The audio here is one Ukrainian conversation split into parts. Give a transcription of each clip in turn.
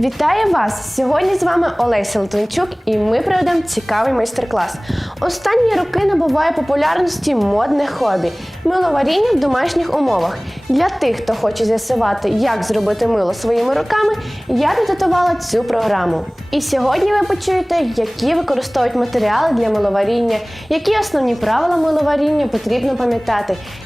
Вітаю вас! Сьогодні з вами Олеся Литвинчук і ми проведемо цікавий майстер-клас. Останні роки набуває популярності модне хобі миловаріння в домашніх умовах. Для тих, хто хоче з'ясувати, як зробити мило своїми руками, я підготувала цю програму. І сьогодні ви почуєте, які використовують матеріали для миловаріння, які основні правила миловаріння потрібно пам'ятати,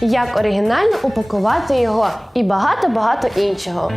як оригінально упакувати його і багато-багато іншого.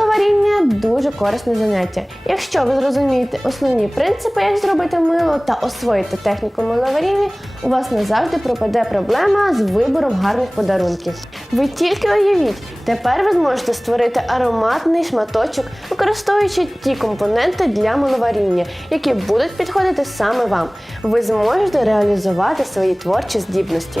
Корисне заняття. Якщо ви зрозумієте основні принципи, як зробити мило та освоїте техніку миловаріння, у вас назавжди пропаде проблема з вибором гарних подарунків. Ви тільки уявіть, тепер ви зможете створити ароматний шматочок, використовуючи ті компоненти для миловаріння, які будуть підходити саме вам. Ви зможете реалізувати свої творчі здібності.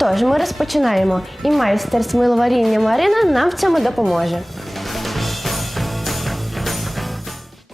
Отож, ми розпочинаємо, і майстер з миловаріння Марина нам в цьому допоможе.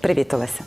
Привіт, Олеся.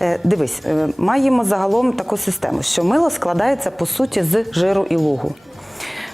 Е, Дивись, е, маємо загалом таку систему, що мило складається по суті з жиру і лугу.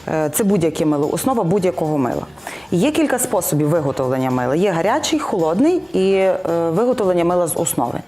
Е, Це будь-яке мило, основа будь-якого мила. Є кілька способів виготовлення мила. Є гарячий, холодний і виготовлення мила з основи.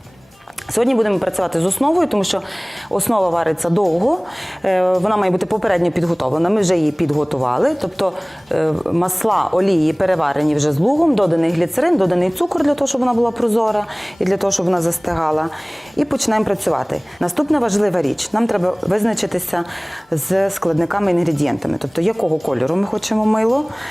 Сьогодні будемо працювати з основою, тому що основа вариться довго, е, вона має бути попередньо підготовлена. Ми вже її підготували, тобто е, масла, олії переварені вже з лугом, доданий гліцерин, доданий цукор для того, щоб вона була прозора і для того, щоб вона застигала. І починаємо працювати. Наступна важлива річ: нам треба визначитися з складниками інгредієнтами, тобто якого кольору ми хочемо мило.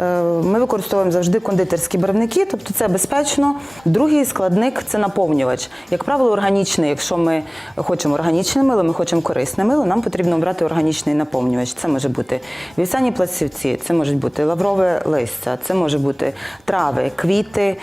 Е, Ми використовуємо завжди кондитерські барвники, тобто це безпечно. Другий складник це наповнювач. Як правило, органічний. Якщо ми хочемо органічне мило, ми хочемо корисне мило, нам потрібно обрати органічний наповнювач. Це може бути вівсяні пластівці, це можуть бути лаврове листя, це може бути трави, квіти,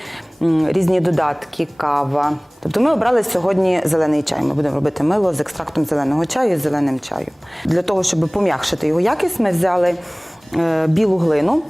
різні додатки, кава. Тобто ми обрали сьогодні зелений чай. Ми будемо робити мило з екстрактом зеленого чаю і зеленим чаєм. Для того, щоб пом'якшити його якість, ми взяли е, білу глину.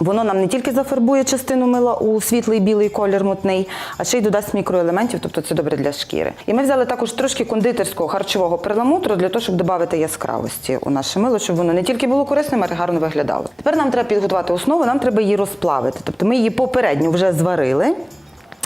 Воно нам не тільки зафарбує частину мила у світлий білий колір мутний, а ще й додасть мікроелементів, тобто це добре для шкіри. І ми взяли також трошки кондитерського харчового перламутру для того, щоб додати яскравості у наше мило, щоб воно не тільки було корисним, а й гарно виглядало. Тепер нам треба підготувати основу, нам треба її розплавити. Тобто ми її попередньо вже зварили.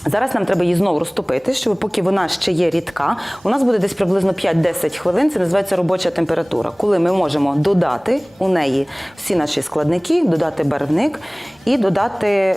Зараз нам треба її знову розтопити, щоб поки вона ще є рідка, у нас буде десь приблизно 5-10 хвилин. Це називається робоча температура, коли ми можемо додати у неї всі наші складники, додати барвник і додати е,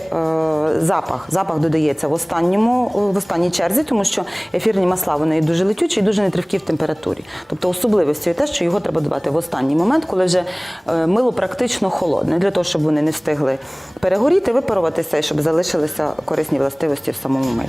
запах. Запах додається в останньому в останній черзі, тому що ефірні масла вони дуже летючі і дуже нетривкі в температурі. Тобто особливістю є те, що його треба додати в останній момент, коли вже е, мило практично холодне, для того, щоб вони не встигли перегоріти, випаруватися і щоб залишилися корисні властивості в самому милі.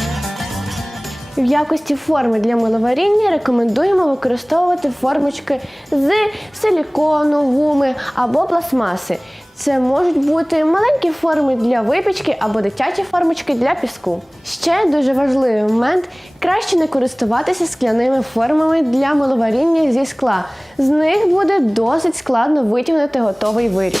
В якості форми для миловаріння рекомендуємо використовувати формочки з силікону, гуми або пластмаси. Це можуть бути маленькі форми для випічки або дитячі формочки для піску. Ще дуже важливий момент краще не користуватися скляними формами для миловаріння зі скла. З них буде досить складно витягнути готовий виріб.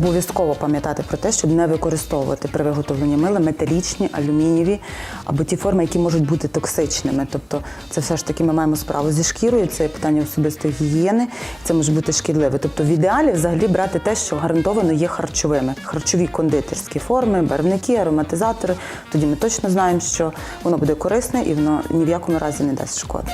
Обов'язково пам'ятати про те, щоб не використовувати при виготовленні мила металічні, алюмінієві або ті форми, які можуть бути токсичними. Тобто, це все ж таки ми маємо справу зі шкірою, це питання особистої гігієни, це може бути шкідливе. Тобто, в ідеалі взагалі брати те, що гарантовано є харчовими, харчові кондитерські форми, барвники, ароматизатори. Тоді ми точно знаємо, що воно буде корисне і воно ні в якому разі не дасть шкоди.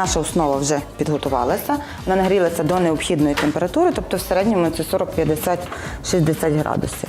Наша основа вже підготувалася, вона нагрілася до необхідної температури, тобто в середньому це 40, 50, 60 градусів.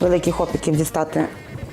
Великих опіків дістати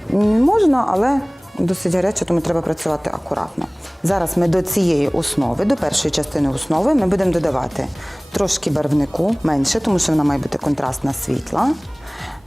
не можна, але досить гаряче, тому треба працювати акуратно. Зараз ми до цієї основи, до першої частини основи, ми будемо додавати трошки барвнику, менше, тому що вона має бути контрастна світла.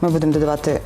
Ми будемо додавати е,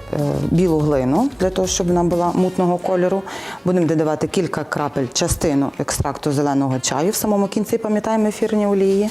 білу глину для того, щоб вона була мутного кольору. Будемо додавати кілька крапель частину екстракту зеленого чаю в самому кінці, пам'ятаємо ефірні олії.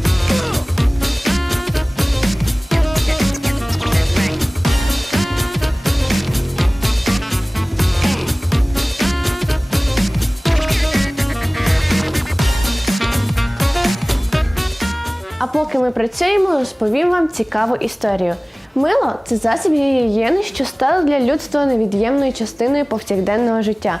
Поки ми працюємо, розповім вам цікаву історію. Мило це засіб гігієни, що стало для людства невід'ємною частиною повсякденного життя.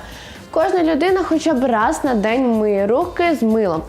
Кожна людина хоча б раз на день миє руки з милом.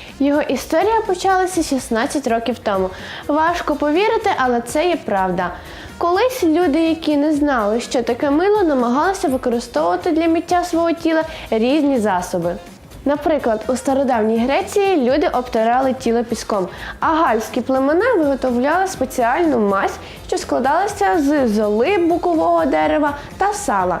Його історія почалася 16 років тому. Важко повірити, але це є правда. Колись люди, які не знали, що таке мило, намагалися використовувати для миття свого тіла різні засоби. Наприклад, у стародавній Греції люди обтирали тіло піском, а гальські племена виготовляли спеціальну мазь, що складалася з золи букового дерева та сала.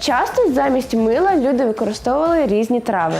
Часто замість мила люди використовували різні трави.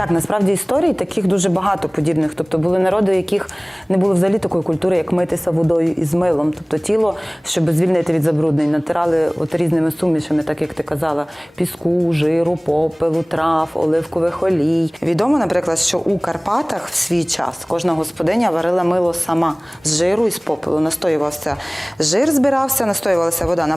Так, насправді історій таких дуже багато подібних. Тобто були народи, яких не було взагалі такої культури, як митися водою із милом. Тобто тіло, щоб звільнити від забруднень, натирали от різними сумішами, так як ти казала, піску, жиру, попелу, трав, оливкових олій. Відомо, наприклад, що у Карпатах в свій час кожна господиня варила мило сама з жиру і з попелу. Настоювався жир, збирався, настоювалася вода на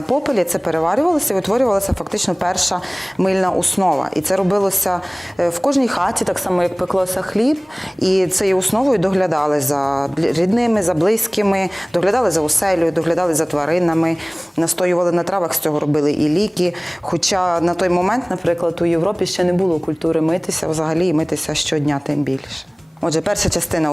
попелі, це переварювалося і утворювалася фактично перша мильна основа. І це робилося е, в кожній хаті, так само як пеклося хліб. І цією основою доглядали за рідними, за близькими, доглядали за оселею, доглядали за тваринами, настоювали на травах, з цього робили і ліки. Хоча на той момент, наприклад, у Європі ще не було культури митися взагалі і митися щодня, тим більше. Отже, перша частина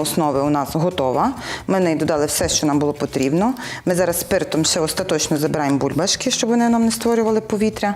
основи у нас готова. Ми в неї додали все, що нам було потрібно. Ми зараз спиртом ще остаточно забираємо бульбашки, щоб вони нам не створювали повітря.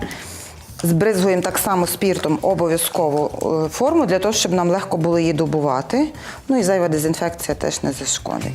Збризгуємо так само спіртом обов'язково е, форму для того, щоб нам легко було її добувати. Ну і зайва дезінфекція теж не зашкодить.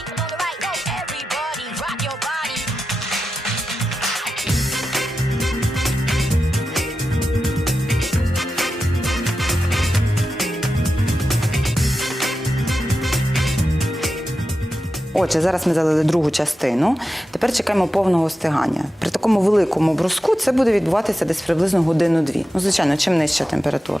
Отже, зараз ми залили другу частину. Тепер чекаємо повного остигання. При такому великому бруску це буде відбуватися десь приблизно годину-дві. Ну, звичайно, чим нижча температура.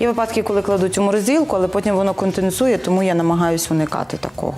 Є випадки, коли кладуть у морозилку, але потім воно конденсує, тому я намагаюся уникати такого.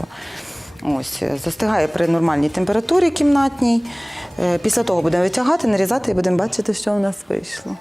Ось, застигає при нормальній температурі кімнатній. Е, Після того будемо витягати, нарізати і будемо бачити, що у нас вийшло.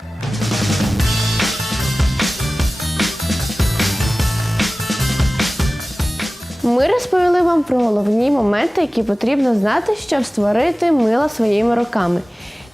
Ми розповіли вам про головні моменти, які потрібно знати, щоб створити мило своїми руками.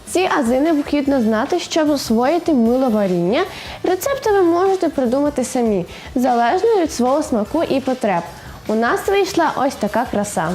Ці ази необхідно знати, щоб освоїти миловаріння. Рецепти ви можете придумати самі, залежно від свого смаку і потреб. У нас вийшла ось така краса.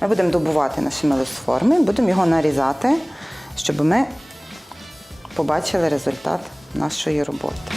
Ми будемо добувати наші мило з форми, будемо його нарізати, щоб ми побачили результат нашої роботи.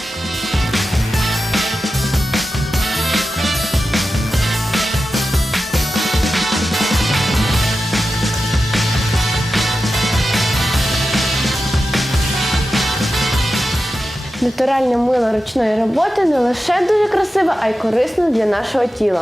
Натуральне мило ручної роботи не лише дуже красиве, а й корисне для нашого тіла.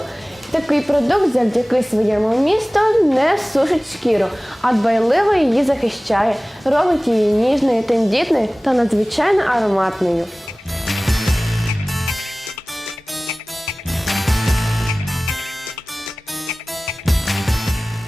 Такий продукт завдяки своєму вмісту не сушить шкіру, а дбайливо її захищає, робить її ніжною, тендітною та надзвичайно ароматною.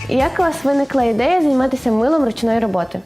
Як у вас виникла ідея займатися милом ручної роботи?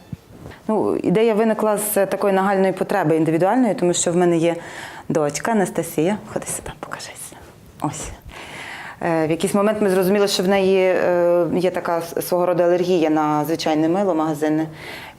Ну, ідея виникла з такої нагальної потреби індивідуальної, тому що в мене є дочка Анастасія. Ходи сюди, покажись. Ось. Е, В якийсь момент ми зрозуміли, що в неї е, є така свого роду алергія на звичайне мило, магазинне,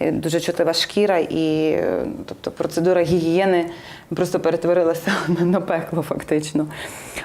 Е, дуже чутлива шкіра, і тобто процедура гігієни просто перетворилася на- пекло, фактично.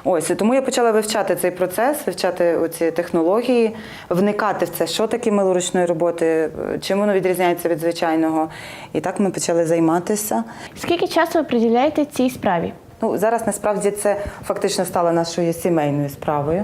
Ось тому я почала вивчати цей процес, вивчати оці технології, вникати в це, що таке мило ручної роботи, чим воно відрізняється від звичайного. І так ми почали займатися. Скільки часу ви приділяєте цій справі? Ну, зараз насправді це фактично стало нашою сімейною справою.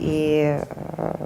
І е,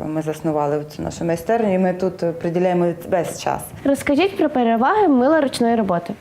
ми заснували цю нашу майстерню, і ми тут приділяємо весь час. Розкажіть про переваги мила ручної роботи.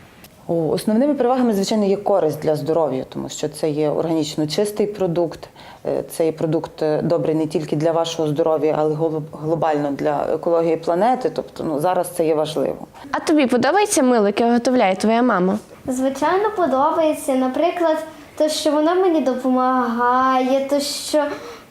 Основними перевагами, звичайно, є користь для здоров'я, тому що це є органічно чистий продукт. Е, Це є продукт е, добрий не тільки для вашого здоров'я, але глобально для екології планети. Тобто, ну зараз це є важливо. А тобі подобається мило, яке виготовляє твоя мама? Звичайно, подобається. Наприклад, те, що воно мені допомагає, то що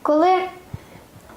коли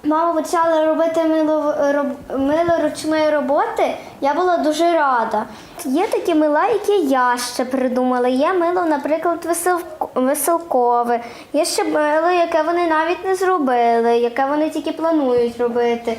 мама почала робити мило, роб- мило ручної роботи, я була дуже рада. Є такі мила, які я ще придумала. Є мило, наприклад, веселк- веселкове. Є ще мило, яке вони навіть не зробили, яке вони тільки планують робити.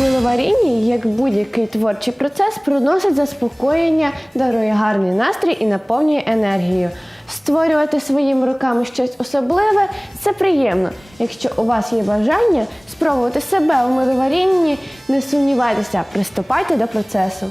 Миловаріння, як будь-який творчий процес, приносить заспокоєння, дарує гарний настрій і наповнює енергією. Створювати своїми руками щось особливе це приємно. Якщо у вас є бажання спробувати себе у миловарінні, не сумнівайтеся, приступайте до процесу.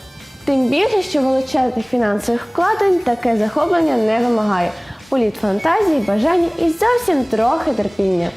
Тим більше, що величезних фінансових вкладень таке захоплення не вимагає. Політ фантазії, бажання і зовсім трохи терпіння.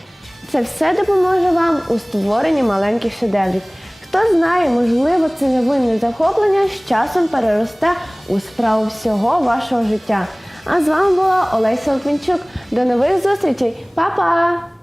Це все допоможе вам у створенні маленьких шедеврів. Хто знає, можливо, це невинне захоплення з часом переросте у справу всього вашого життя. А з вами була Олеся Литвинчук. До нових зустрічей, Па-па!